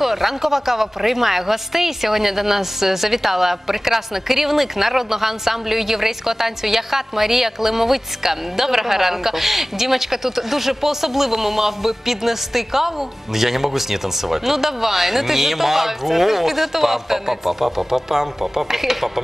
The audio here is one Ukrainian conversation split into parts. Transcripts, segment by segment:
ранку. Ранкова кава приймає гостей. Сьогодні до нас е, завітала прекрасна керівник народного ансамблю єврейського танцю Яхат Марія Климовицька. Доброго, Доброго ранку. ранку. Дімочка тут дуже по-особливому мав би піднести каву. Ну, Я не могу с ней танцевать. Ну давай, ну ти ж не готувався, могу. ти підготував танець.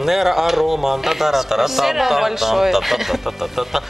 Нейро арома, Та-та-ра-та-ра-там-там-там. та-та-та-та-та-та.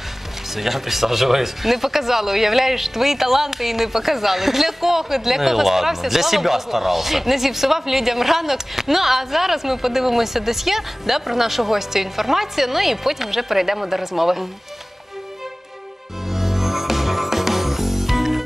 Все, я присаживаюсь. Не показали, уявляєш, твої таланти і не показали. Для кого? Для Ну і кого ладно, старався? для слава себя Богу. старався. Не зіпсував людям ранок. Ну а зараз ми подивимося досьє да, про нашу гостю інформацію. Ну і потім вже перейдемо до розмови.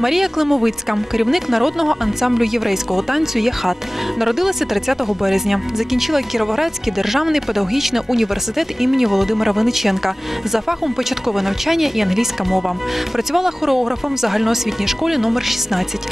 Марія Климовицька, керівник народного ансамблю єврейського танцю Єхат, народилася 30 березня. Закінчила Кіровоградський державний педагогічний університет імені Володимира Винниченка за фахом початкове навчання і англійська мова. Працювала хореографом в загальноосвітній школі номер 16.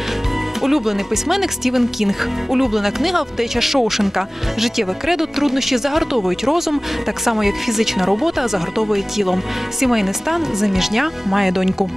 Улюблений письменник Стівен Кінг. Улюблена книга Втеча Шоушенка. Життєве кредо труднощі загартовують розум, так само як фізична робота загартовує тіло. Сімейний стан заміжня має доньку.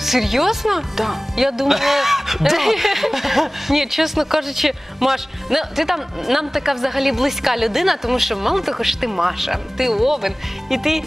Серйозно? Да. Я думала. Ні, чесно кажучи, Маш, ну ти там нам така взагалі близька людина, тому що мало того, що ти Маша, ти Овен, і ти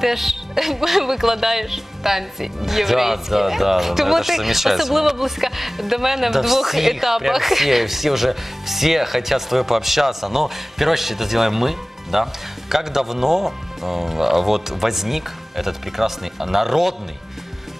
теж викладаєш танці єврейські. да, да, да, Тому це ж ти замечательно. особливо близька до мене Да в двох всех, етапах. прям все, все уже, все хотят с тобой пообщаться. Но, в первую очередь, это сделаем мы, да. Как давно э, вот возник этот прекрасный народный,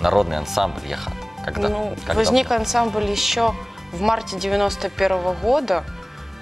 народный ансамбль Яхат? Когда? Ну, Как возник давно? ансамбль еще в марте 91 года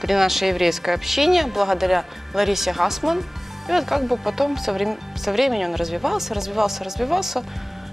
при нашей еврейской общине, благодаря Ларисе Гасман. И вот как бы потом со, врем- со временем он развивался, развивался, развивался.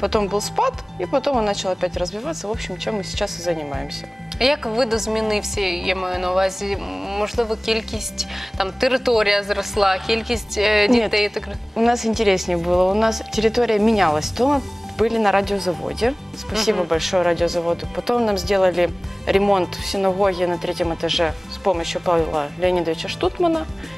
Потом был спад, и потом он начал опять развиваться. В общем, чем мы сейчас и занимаемся. Як видозмінився, я маю на увазі, можливо, кількість там територія зросла, кількість е, Ні. дітей так У нас интереснее было. У нас территория менялась. То мы были на радиозаводе. Спасибо Мгм. большое радиозаводу. Потом нам сделали ремонт в синагоге на третьем этаже с помощью Павла Леонидовича Штутмана.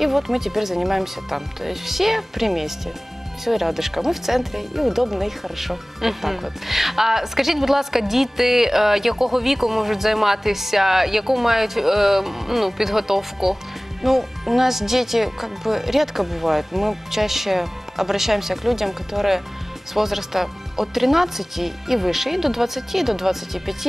И вот мы теперь занимаемся там. То есть все при месте. Все рядышком. Мы в центре, и удобно, и хорошо. Вот так Мгм. вот. А скажіть, будь ласка, діти е, якого віку можуть займатися, яку мають е, ну, підготовку? Ну, у нас дети как бы редко бывают. Мы чаще обращаемся к людям, которые с возраста от 13 и выше, и до 20, и до 25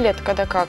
лет, когда как.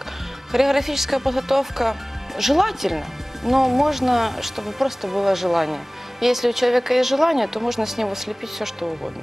Хореографическая подготовка желательно, но можно, чтобы просто было желание. Если у человека есть желание, то можно с него слепить все, что угодно.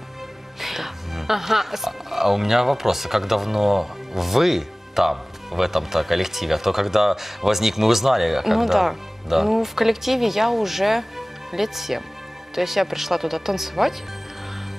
Ага. с- А у меня вопрос. А Как давно вы там, в этом-то коллективе? А то, когда возник, мы узнали, когда... Ну да. да. Ну, в коллективе я уже лет 7. То есть я пришла туда танцевать,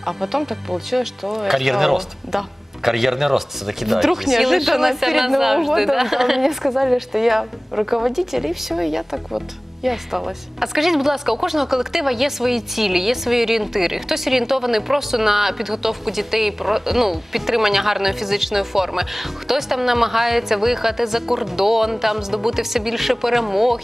а потом так получилось, что... я Карьерный стала- рост. Да. Карьерный рост все-таки, да. Вдруг есть. неожиданно лишилась перед она Новым завжди, годом да? да, мне сказали, что я руководитель, и все, и я так вот и осталась. А скажіть, будь ласка, у кожного колектива є свої цілі, є свої орієнтири. Хтось орієнтований просто на підготовку дітей, про ну підтримання гарної фізичної форми. Хтось там намагається виїхати за кордон, там здобути все більше перемог,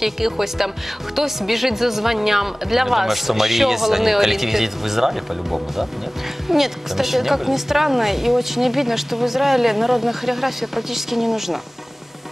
якихось там. Хтось біжить за званням. Для Я вас думаю, что Мария що головний коллектив орієнтир? в Израиле по-любому, да? Нет? Нет, еще кстати, не как были? ни странно и очень обидно, что в Израиле народная хореография практически не нужна.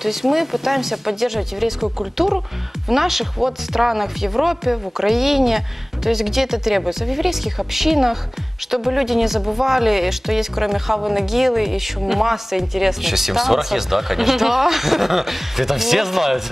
То есть мы пытаемся поддерживать еврейскую культуру в наших вот странах, в Европе, в Украине, то есть где это требуется, в еврейских общинах, чтобы люди не забывали, что есть кроме Хавы Нагилы еще масса интересных Еще 740 танцев. есть, да, конечно. Да. Это все знают.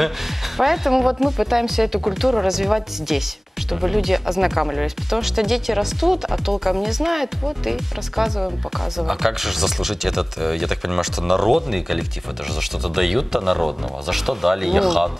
Поэтому вот мы пытаемся эту культуру развивать здесь, чтобы люди ознакомливались. Потому что дети растут, а толком не знают, вот и рассказываем, показываем. А как же заслужить этот, э, я так понимаю, что народный коллектив, это же за что-то дают-то народного? За что дали Ну, Яхат?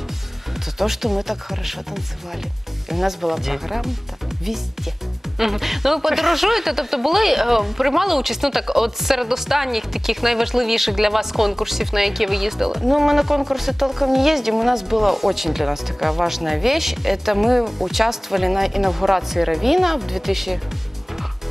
За то, что мы так хорошо танцевали. И у нас была программа там, везде. Мгм. Ну ви подорожуєте, тобто були е, приймали участь ну так, от серед останніх таких найважливіших для вас конкурсів, на які ви їздили? Ну, мы на конкурсы толком не ездим. У нас была очень для нас такая важная вещь. Это мы участвовали на инаугурации Равина в 2000...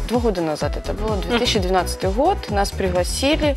Два года назад это было, 2012 год. Нас пригласили.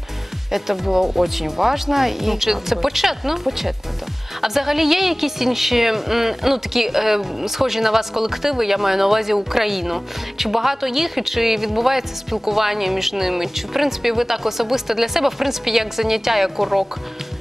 Это было очень важно. И Ну, чи как це бы, почетно? почетно, да. А взагалі є якісь інші м, ну такі е, схожі на вас колективи? Я маю на увазі Україну. Чи багато їх, і чи відбувається спілкування між ними? Чи в принципі ви так особисто для себе, в принципі, як заняття, як урок?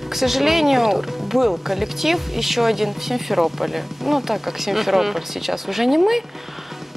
К сожалению, был коллектив еще один в Симферополе. Ну, так как Симферополь сейчас уже не мы,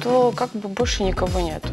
то как бы больше никого нету.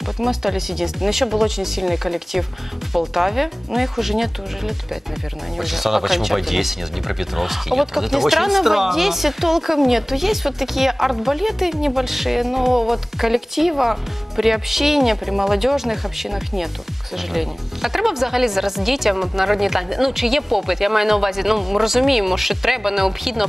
Вот мы остались единственными. Еще был очень сильный коллектив в Полтаве, но их уже нет уже лет пять, наверное. Они Очень уже странно, почему в окончательно. Одессе нет, в Днепропетровске А нет. вот как Это ни очень странно, в странно. Одессе толком нету. Есть вот такие арт-балеты небольшие, но вот коллектива при общине, при молодежных общинах нету, к сожалению. А треба взагалі зараз дітям от, народні танці? Ну чи є попит? Я маю на увазі. Ну ми розуміємо, що треба необхідно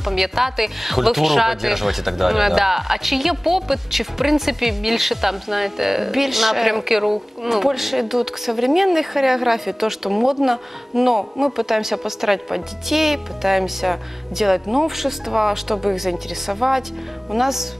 пам'ятати, Культуру вивчати. підтримувати і так далі, Е, да. А чи є попит, чи в принципі більше там знаєте Більше- напрямки рух? Ну Больше идут к современной хореографии, то, что модно, но мы пытаемся постарать под детей, пытаемся делать новшества, чтобы их заинтересовать. У нас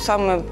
самое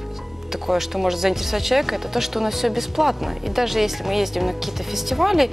такое, что может заинтересовать человека, это то, что у нас все бесплатно. И даже если мы ездим на какие-то фестивали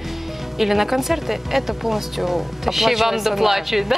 или на концерты, это полностью то ще й вам оплачивается нами. доплачують. Да?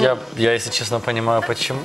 Я, я, если честно, понимаю, почему.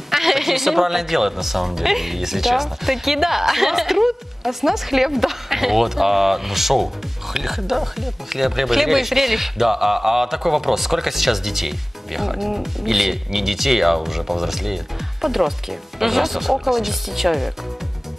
Все правильно делает, на самом деле, если Да. честно. Такі да. У нас труд, а с нас хлеб, да. Вот, а, ну шоу. Хлеб, да, хлеб, хлеб, хлеб, Хліба і зрелищ. Да, а, а такой вопрос, сколько сейчас детей бегает? М, Или не детей, а уже повзрослеет? Подростки. У нас Подростков сколько около сейчас? 10 человек.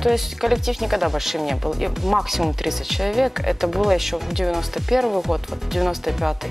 То есть коллектив никогда большим не был. И максимум 30 человек. Это было еще в 91 год, вот 95-й.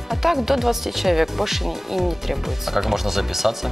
А так до 20 человек больше не- и не требуется. А как можно записаться?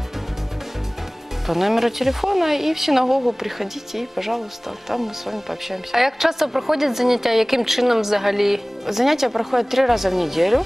По номеру телефона и в синагогу приходите, и, пожалуйста, там мы с вами пообщаемся. А як часто проходять заняття? Яким чином взагалі? Занятия проходят три раза в неделю.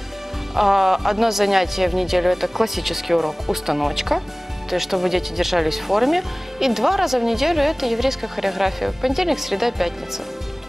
А, Одно занятие в неделю – это классический урок «Установочка», то есть чтобы дети держались в форме. И два раза в неделю – это еврейская хореография. Понедельник, среда, пятница.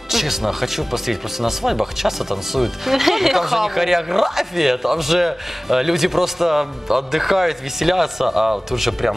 Честно, хочу посмотреть, просто на свадьбах часто танцуют. Там же не хореография, там же э, люди просто отдыхают, веселятся, а тут же прям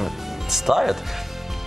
ставят.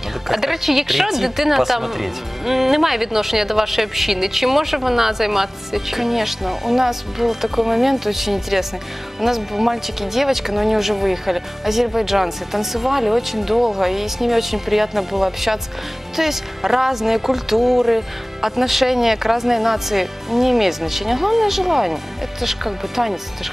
Надо А как-то до речі, якщо прийти, дитина там посмотреть. м, не має відношення до вашої общини, чи може вона займатися? Чи... Конечно. У нас был такой момент очень интересный. У нас был мальчик и девочка, но они уже выехали. Азербайджанцы танцевали очень долго, и с ними очень приятно было общаться. То есть разные культуры, отношения к разной нации не имеет значения. Главное желание. Это же как бы танец, это же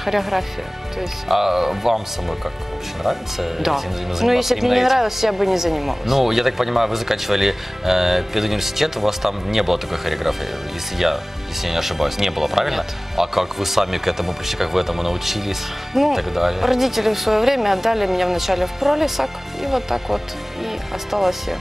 хореография. То есть, А вам самой как вообще нравится? да. этим заниматься? Ну, если бы мне не нравилось, я бы не занималась. Ну, я так понимаю, вы заканчивали э, педуниверситет, у вас там не было такой хореографии, если я, если я не ошибаюсь, не было, правильно? Нет. А как вы сами к этому пришли, как вы этому научились Ну, и так далее? Родители в свое время отдали меня вначале в пролесок, и вот так вот и осталась я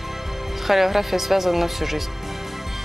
с хореографией связана на всю жизнь.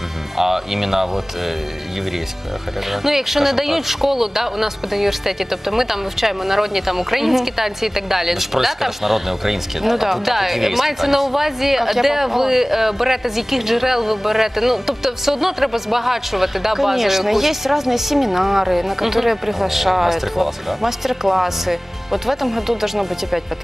Мгм. А именно вот э, еврейская хореография? Ну, якщо не скажем дають в так. школу, да, у нас в університеті, тобто ми там вивчаємо народні там українські танці і так далі. Ну, ж просто, да, там, конечно, народные украинские. Ну а да. тут- а Да, тут еврейский мається танец. на увазі, Як я де попала. ви е, берете, з яких джерел ви берете. Ну тобто, все одно треба збагачувати да, базу Конечно, якусь. есть разные семинары, на которые приглашают. Мастер-классы, вот, да? Мастер-классы. Вот в этом году должно быть опять под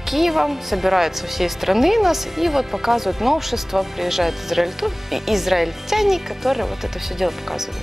Киевом, собираются всей страны нас и вот показывают новшества, приезжают израильту- и израильтяне, которые вот это все дело показывают.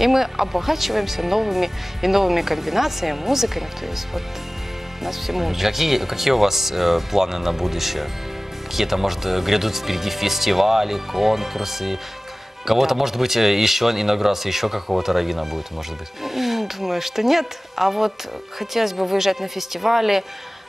И мы обогачиваемся новыми и новыми комбинациями, музыками, то есть вот нас всему учат. Какие, какие у вас э, планы на будущее? Какие-то, может, э, грядут впереди фестивали, конкурсы? Кого-то, Да. может быть, э, еще инаугурация, еще какого-то равина будет, может быть. М, Думаю, что нет. А вот хотелось бы выезжать на фестивали,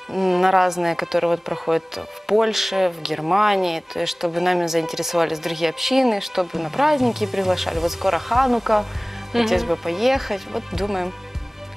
м, на разные, которые вот проходят в Польше, в Германии, то есть чтобы нами заинтересовались другие общины, чтобы на праздники приглашали. Вот скоро Ханука, хотелось бы поехать. Вот думаем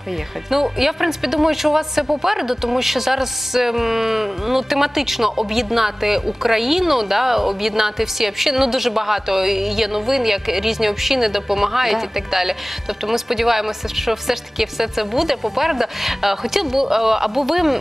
поехать. Ну я в принципі думаю, що у вас все попереду, тому що зараз ем, ну тематично об'єднати Україну, да, об'єднати всі общини. Ну дуже багато є новин, як різні общини допомагають Да. і так далі. Тобто ми сподіваємося, що все ж таки все це буде попереду. Е, Хотів би, е, аби ви,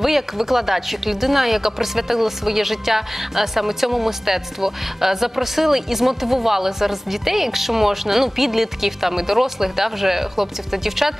ви як викладач, як людина, яка присвятила своє життя е, саме цьому мистецтву, запросили і змотивували зараз дітей, якщо можна, ну підлітків там і дорослих, да, вже хлопців та дівчат,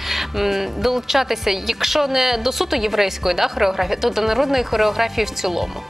долучатися, якщо не до суто єврейської да, хореографії, то до народної хореографії в цілому.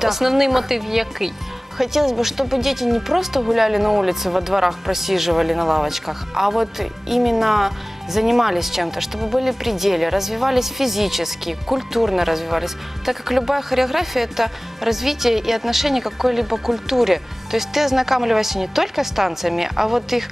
Да. Основний мотив який? Хотелось бы, чтобы дети не просто гуляли на улице, во дворах просиживали на лавочках, а вот именно занимались чем-то, чтобы были пределы, развивались физически, культурно развивались. Так как любая хореография – это развитие и отношение к какой-либо культуре. То есть ты ознакомливаешься не только с танцами, а вот их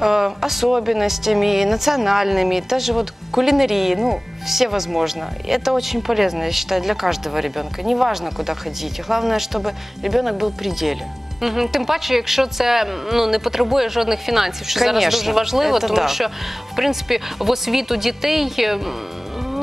э, особенностями национальными, даже вот кулинарией, ну, все возможно. И это очень полезно, я считаю, для каждого ребенка. Неважно, куда ходить. Главное, чтобы ребенок был в пределе. Мгм. Тим паче, якщо це ну не потребує жодних фінансів, що зараз Конечно, дуже важливо, це тому да. що в принципі в освіту дітей. м,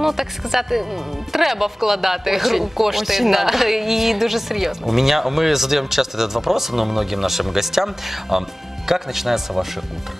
Ну так сказати, м, треба вкладати Очень, гру- кошти очень да, надо. і дуже серйозно. У меня, мы задаем часто этот вопрос но многим нашим гостям. А, Как начинается ваше утро?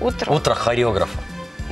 Утро, Утро хореографа.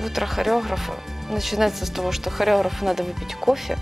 утро хореографа начинается с того, что хореографу надо выпить кофе,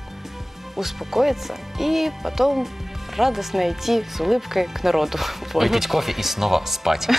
успокоиться и потом радостно идти с улыбкой к народу. Вот. Выпить кофе и снова спать.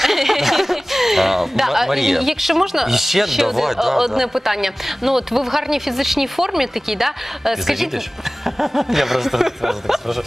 А, Да, М- а Мария, і- якщо можна І ще давай, одне, да, одне да. питання. Ну от ви в гарній фізичній формі такій, да? Е, ты Скажіть, завидуешь? Я просто сразу так спрошу.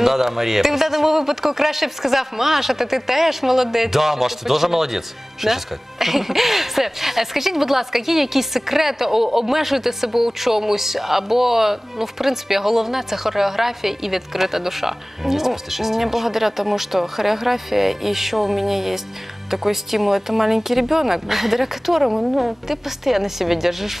Да-да, Мария. ти в даному випадку краще б сказав, Маша, та ти теж молодець. Да, що Маш, ти ты тоже починаєш». молодец. Что Да? еще сказать? Все. Е, Скажіть, будь ласка, є якісь секрети, о- обмежуєте себе у чомусь, або, ну, в принципі, головне це хореографія і відкрита душа. Есть Ну, мне благодаря тому, что хореография, и еще у меня есть такой стимул, это маленький ребенок, благодаря которому ну, ты постоянно себя держишь в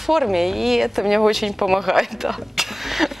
форме, и это мне очень помогает. Да.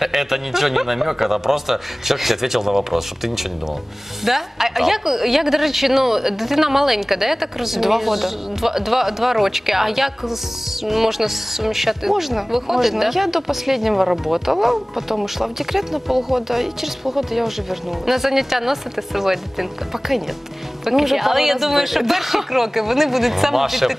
Это ничего не намек, это просто человек тебе ответил на вопрос, чтобы ты ничего не думал. Да? А, а Так. як, як, до речі, ну, дитина маленька, да, я так розумію? Два года. З- Два, два, два рочки. А як з- можна суміщати? Можно, Виходить, можно. да? Я до последнего работала, потом ушла в декрет на полгода, и через полгода я уже вернулась. На заняття носите з собою дитинку? Пока нет. Поки Ну, вже ні. Але я думаю, що перші кроки вони будуть саме під такому.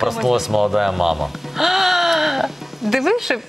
проснулась молодая мама. Дививши?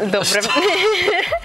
Добре.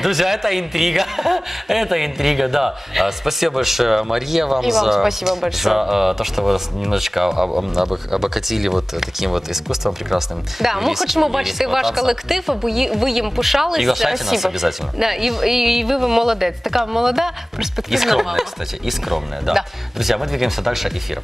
Друзья, это интрига. Это интрига, да. А, Спасибо большое, Мария, вам И вам за, спасибо большое. за э, то, что вы нас немножечко об- об- обогатили вот таким вот искусством прекрасным. Да, ми еврейским- хочемо бачити ваш еврейского танца. колектив, аби ї- ви їм пишалися. Приглашайте нас Спасибо. обязательно. Да, і, і, і ви, ви молодець. Така молода, И перспективна скромная, мама. кстати, и скромная, да. Да. Друзья, мы двигаемся дальше эфиром.